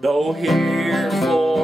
Though here for